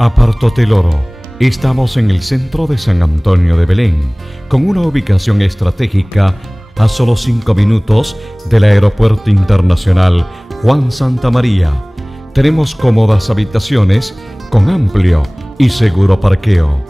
Apartotel Oro. Estamos en el centro de San Antonio de Belén, con una ubicación estratégica a solo 5 minutos del Aeropuerto Internacional Juan Santa María. Tenemos cómodas habitaciones con amplio y seguro parqueo.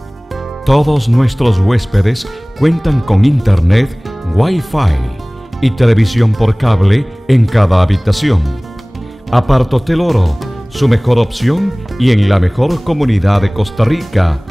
Todos nuestros huéspedes cuentan con internet, wifi y televisión por cable en cada habitación. Apartotel Oro, su mejor opción y en la mejor comunidad de Costa Rica.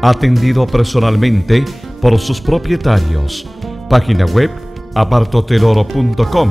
Atendido personalmente por sus propietarios. Página web apartoteloro.com.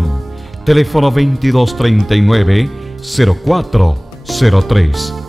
Teléfono 2239 0403.